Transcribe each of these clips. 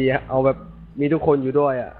ดีๆเอาแบบมีทุกคนอยู่ด้วยอะ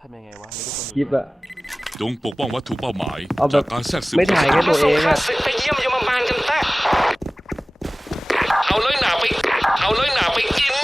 ทำยังไงวะมีทุกคนคลิปอะ จงปกป้องวัตถุเป้าหมาย เอาแบบ จากการแทรกซึมไม่ถ่ายแค่ตัวเองอะศึกไปเยี่ยมยมบาลกันแท้เอาเลยหนาไป เอาเลยหนาไปกิน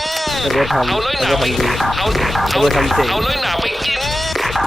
จะไปทำเอาเลยหจะนาไปไปทำดีเอาเอาไปทำเจ๋ง เอาเลยหนาไปกิน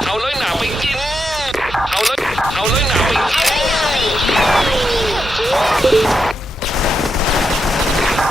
เอาเลยหนาไปกิน เอาเลย เอาเลยหนาไปกิน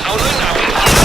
เอาเลยหนาไปกิน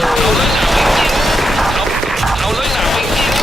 เอาเลยหนาไปกิน เอาเอาเลยหนาไปกิน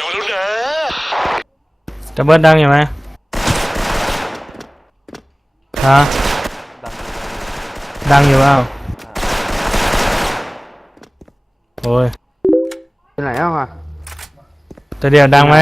รู้แล้วนะ จะเบิร์ดดังอยู่ไหมฮะดังอยู่ดังอยู่เปล่าโอ้ยที่ไหนอะตัวเดียวดังไหม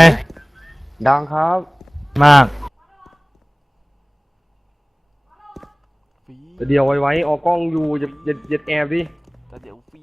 ดังครับ มากฟรีแต่เดียวไว้ไว้ออกกล้องอยู่อย่าอย่าอย่าแอบดิแต่เดี๋ยวฟรี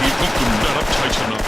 ทีมของคุณได้รับชัยชนะ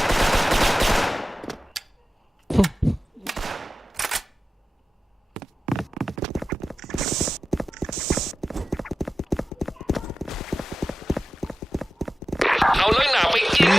เอาเลยหนาไปกิน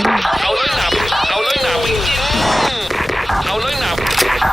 เอาเลยหนาเอาเลยหนาไปกิน เอาเลยหนา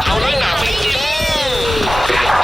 เอาเลยหนาไปกิน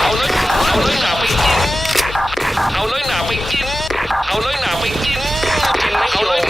เอาเลยเอาเลยหนาไปกิน เอาเลยหนาไปกิน เอาเลยหนาไปกินกินไม่เอาเลย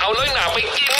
เอาเลยหนาไปกิน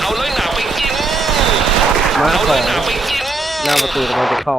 เอาเลยหนาไปกิน มาเอาเลอยหนาไปกิน หน้าประตูกำลังจะเข้า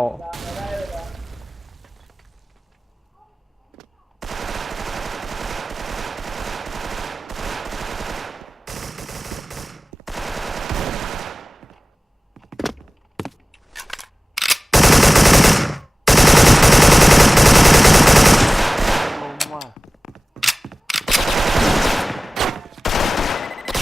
ลมว่ะ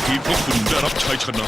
ทีมของคุณได้ รับชัยชนะ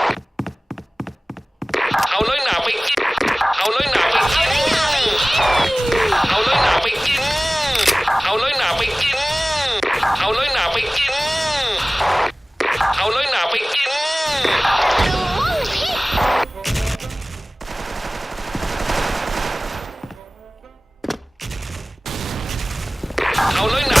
เอาเลยหนา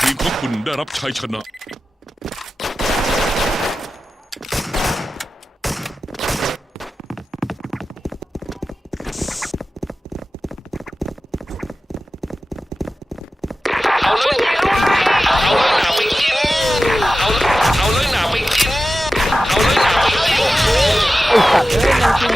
ทีมของคุณได้รับชัยชนะ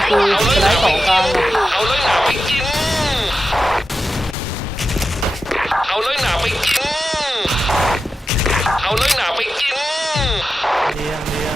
ยมันกินกูเอาเลยหได้นาสไปองกกิลางนเอาเลยหนาไปกิน เอาเลยหนาไปกิน เอาเลยหนาไปกิน เดียวเดียว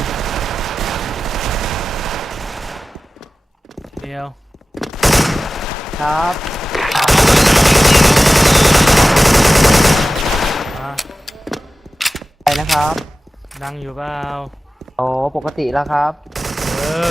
เดียวครับอะไปนะครับดังอยู่เปล่าโอ้ปกติแล้วครับ เออ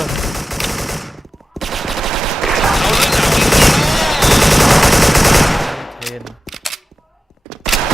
เอาเลยหนาไปกิน เทน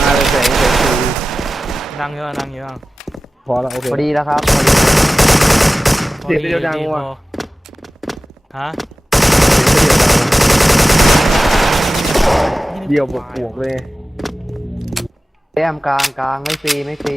มาเลยแสงแสงสี ดังเยอะดังเยอะพอแล้วโอเค พอดีแล้วครับพอดีเสียงเดียวดังว่ะ ฮะเดียวบวกบวกเลยแอมกลางกลางไม่ฟรีไม่ฟรี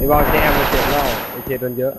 ไอ้บอลแจมมันเจ็บแล้วไอ้เคโดนเยอะ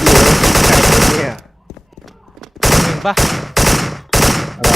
อยู่แล้วไก่ตัวเนี่ยหนึ่งปะอะไร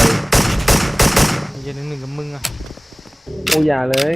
ไอ้เหี้ย็นหนึ่งหนึ่งกับมึงอะโอ้อย่าเลย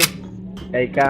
ไก่กา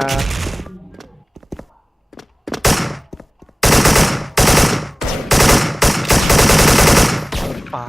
ป้า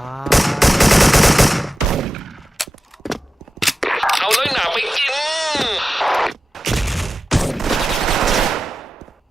เอาเลยหนาไปกิน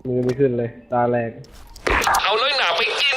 มือไม่ขึ้นเลย ตาแรก เอาเลยหนาไปกิน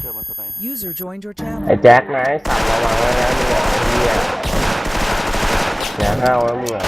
เกิดมาตัวไหน User joined your channel. ไอ้แจ็คนะไอ้สัตว์ระวังไว้นะมึงอะไอ้เหี้ยอย่าห้าวนะมึงอะ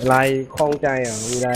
อะไรคล่องใจอะมีอะไร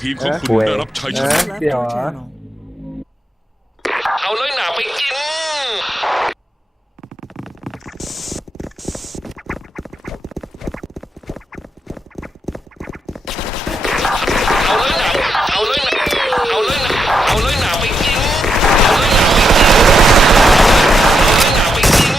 ทีมของคุณเว้ยได้รับชัยชนะ นะ Left เดี๋ยว your อะ channel. เอาเลยหนาไปกิน เอาเลยหนาเอาเลยหนาเอาเลยหนาเอาเลยหนาไปกิน เอาเลยหนาไปกิน เอาเลยหนาไปกิน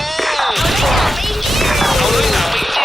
เอาเลยหนาไปกิน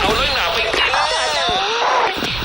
เอาเลยหนาไปกิน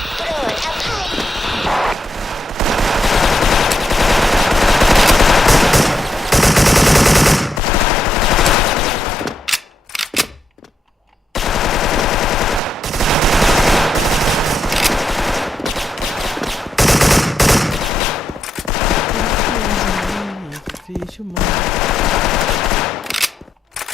สี่ชั่วโมง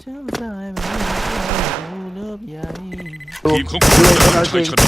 เช้าสายมันดูเลิฟใหญ่ ทีมของคุณได้รับชัยชนะ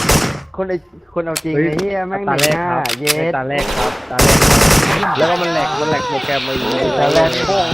คนไอคนเอาจริงไอ้เหี้ยแม่งตาแรกห้าครับเย็ดตาแรกครับตาแรกแล้วก็มันแหลกมันแหลกโปรแกรมมาอยู่ตาแรกโป้ง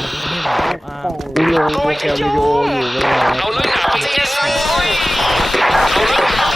อ่ากูลงโปรแกรมวิดีโออยู่ไม่ได้เอาเลยหนาไปกิน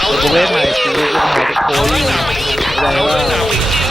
เอาเลยกูไม่ได้ถ่ายกูกูถ่ายโพเอาสเลยหนาไปกินอะไรเอาเลว่ายหนาไปกิน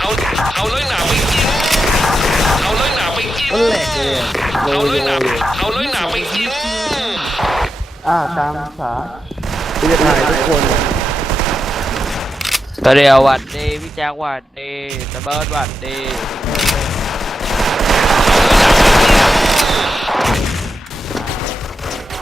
เอาเอาเลยหนาไปเอาเลยหนาไปกินมันแหลกเลยอะลเอาเลวิยหโอนาอยู่เอาเลยหนาไปกิน อ่าตามสากูจะถ่ายทุกคนอะตเดียวหวัดดีพี่แจ็คหวัดดีตะเบิร์ดหวัดดี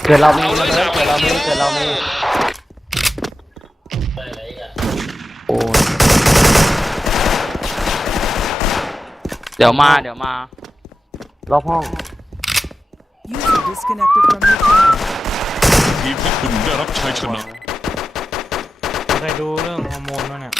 เกิดเรามีเอาเลยเกินะดเรามีเกิดเรามีโอ้ยเดี๋ยวมาเดี๋ยวมารอบห้อง User disconnected from your channel. ทีมของคุณได้รับชัยชนะใครดูเรื่องฮอร์โมนมั้งเนี่ย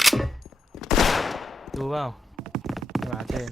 ดูเปล่าหลาเจน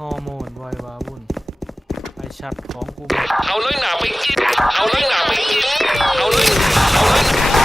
ฮอร์โมนวายวาวุ่นไอชัดของกูหมดเอาเลยหนาไปกิน เอาเลยหนาไปกิน เอาเลย เอาเลย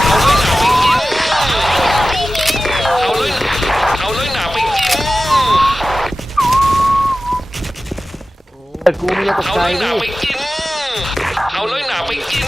เอาเลยหนาไปกิน เอาเลย เอาเลยหนาไปกิน แต่กูไม่จะตกเอาใจเลยหนาดิไปกิน เอาเลยหนาไปกิน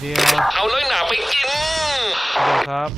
เดียวเดียวเอาเลยหนาไปกินครับ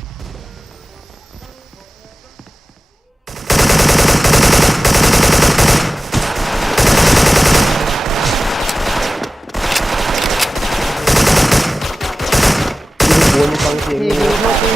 ที่กูมีฟังเสียงทีมีโทษที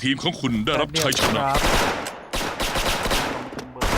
ทีมของคุณได้รับชัยชนะ ครับ เบอร์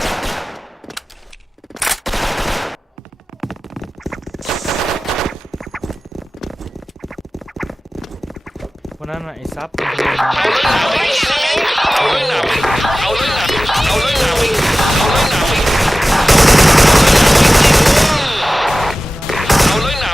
วันนั้นน่ะไอ้ซับเป็นเพลง เอาเลยหนาไปกิน เอาเลยหนาไปเอาเลยหนาเอาเลยหนาไปเอาเลยหนาไปเอาเลยหนาไ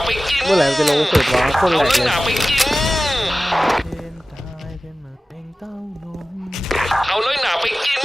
ปกินเมื่อไหร่มันจะลงเสร็จวะโคนแหเอาลกเลยเลยหนาไปกินเลยเป็นเหมือนาไปกิน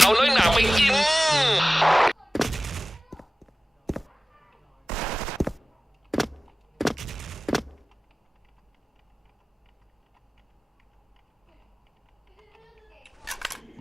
เอาน้อยหนาไปกิน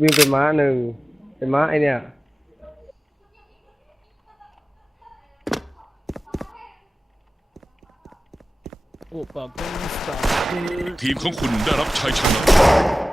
วิ่งเป็นม้าหนึ่งเป็นม้าไอเนี่ยโอ้ปากก็ไม่สาทีมของคุณได้รับชัยชนะ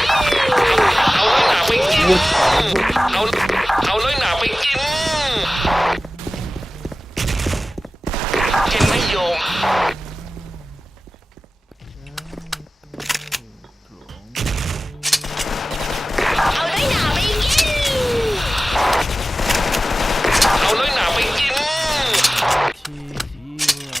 ที่ที่เรา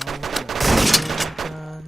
จะกัน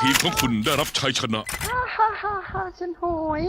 ทีมของคุณได้รับชัยชนะ ฮ่าฮ่าฮ่าฉันโหย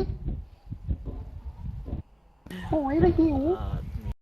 โหยเลยหิวอาจ